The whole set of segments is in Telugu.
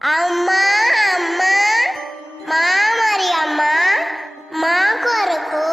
అమ్మా అమ్మా మా మరి అమ్మా మా కొరకు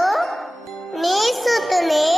నీ సుతునే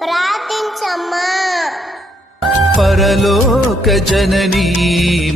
ప్రార్థించమ్మా. పరలోక జననీ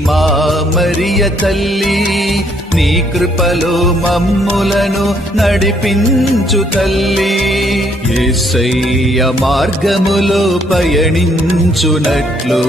మా మరియ తల్లి నీ కృపలో మమ్ములను నడిపించు తల్లి. ఏసయ్య మార్గములో పయనించునట్లు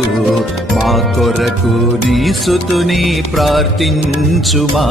మా కొరకు నీ సుతుని ప్రార్థించుమా.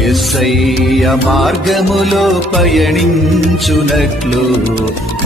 యేసయ్య మార్గములో పయనించునట్లు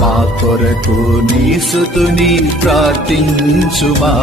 మా కొరకు నీ సుతుని ప్రార్థించుమా.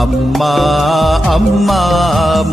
అమ్మా అమ్మా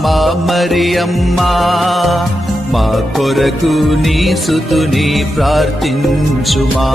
మా మరి అమ్మా మా కొరకు నీ సుతుని ప్రార్థించుమా.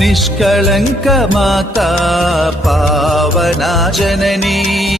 నిష్కళంక మాత పావనా జననీ.